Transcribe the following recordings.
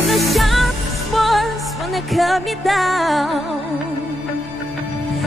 When the sharpest words wanna cut me down,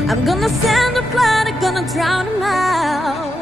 I'm gonna send a flood, I'm gonna drown them out.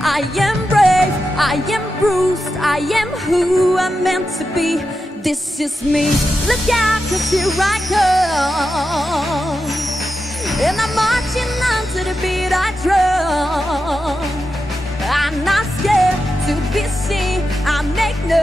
I am brave, I am bruised, I am who I'm meant to be. This is me. Look out, cause here I come. And I'm marching on to the beat I drum. I'm not scared to be seen. I make no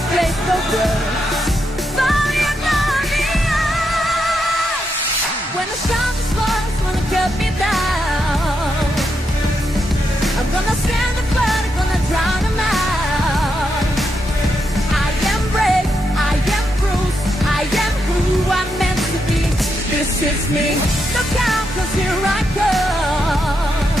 This is me. Look out, cause here I come.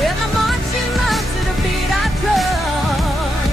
And I'm marching on to the beat I drum.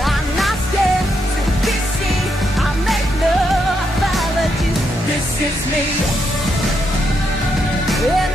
I'm not scared to be seen. I make no apologies. This is me. And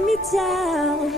me down.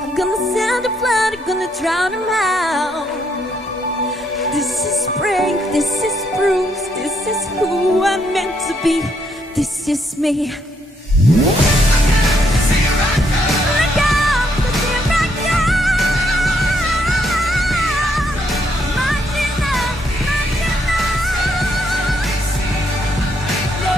I'm gonna send a flood, I'm gonna drown them out. This is brave, this is bruised, this is who I'm meant to be. This is me.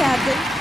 Out.